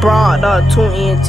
broad dog, two NT.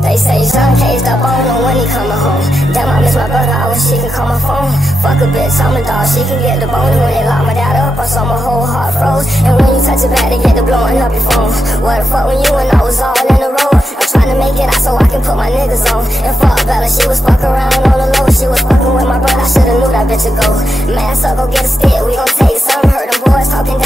They say son caged up on him when he coming home. Damn, I miss my brother, I wish she can call my phone. Fuck a bitch, I'm a dog, she can get the bone. When they lock my dad up, I saw my whole heart froze. And when you touch it back, they get the blowing up your phone. What the fuck when you and I was all in the road? I'm trying to make it out so I can put my niggas on. And fuck Bella, she was fuck around on the low. She was fucking with my brother, I should've knew that bitch would go. Man, so go get a stick, we gon' take some. Heard them boys talking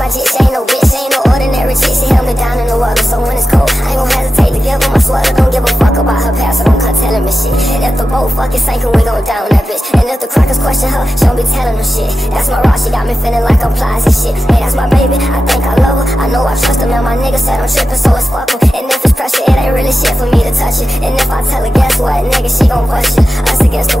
my ain't no bitch, ain't no ordinary chick. She held me down in the water, so when it's cold, I ain't gon' hesitate to give her my sweater. Don't give a fuck about her past, so don't come telling me shit. If the boat fucking sinking, we gon' down that bitch. And if the crackers question her, she don't be telling them shit. That's my rock, she got me feeling like I'm flies and shit. Hey, that's my baby, I think I love her. I know I trust her, man. My nigga said I'm tripping, so it's fuck And if it's pressure, it ain't really shit for me to touch it. And if I tell her, guess what, nigga, she gon' question. Us against the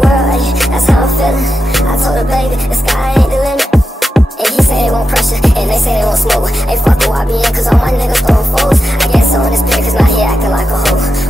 world, that's how I'm feeling. I told her, baby, the sky ain't the limit.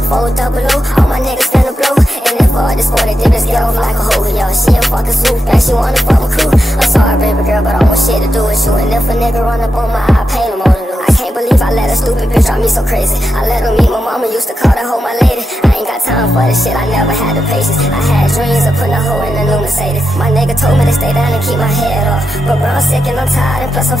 Four double all my niggas finna blow. And if all this for they did is get off like a hoe. Yo, she a fucking soup, and she wanna fuck my crew. I'm sorry, baby girl, but I want shit to do with you. And if a nigga run up on my eye, paint him on the loose. I can't believe I let a stupid bitch drive me so crazy. I let her meet my mama, used to call that hoe my lady. I ain't got time for this shit, I never had the patience. I had dreams of putting a hoe in a new Mercedes. My nigga told me to stay down and keep my head up. But bro, I'm sick and I'm tired, and plus I'm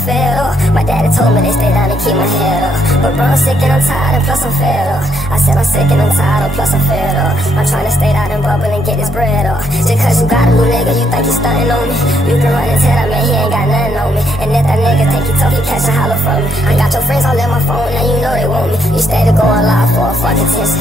fed up. My daddy told me to stay down and keep my head up. But bro, I'm sick and I'm tired, and plus I'm fed up. I said I'm sick and I'm tired, plus I'm fed up. I'm trying to stay down and bubble and get this bread up. Just cause you got a new nigga, you think you stunting on me. You can run and tell that man he ain't got nothing on me. And if that nigga think he tough, he catch a holler from me. I got your friends all in my phone, and you know they want me. You stay to go alive for a fucking test.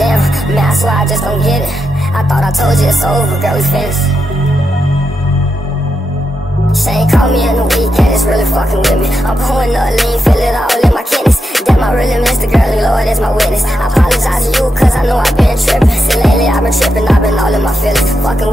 Damn, man, I swear I just don't get it. I thought I told you it's over, girl, we finished. She ain't called me in the weekend, it's really fucking with me. I'm pulling up lean, feel it all in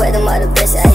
i the mother bitch, ayy.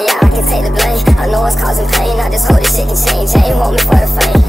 Yeah, I can take the blame. I know it's causing pain. I just hope this shit can change. Ain't want me for the fame.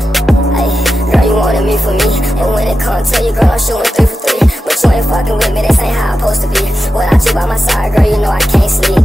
Ayy, girl, you wanted me for me. And when it comes to you, girl, I'm shooting three for three. But you ain't fucking with me. This ain't how I'm supposed to be. Without you by my side, girl, you know I can't sleep.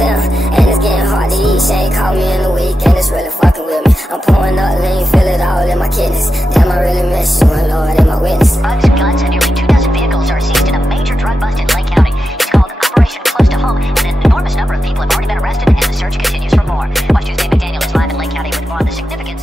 Damn, and it's getting hard to eat. She ain't called me in a week, and it's really fucking with me. I'm pouring up lean, feel it all in my kidneys. Damn, I really miss you, and Lord, in my witness.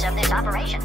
of this operation.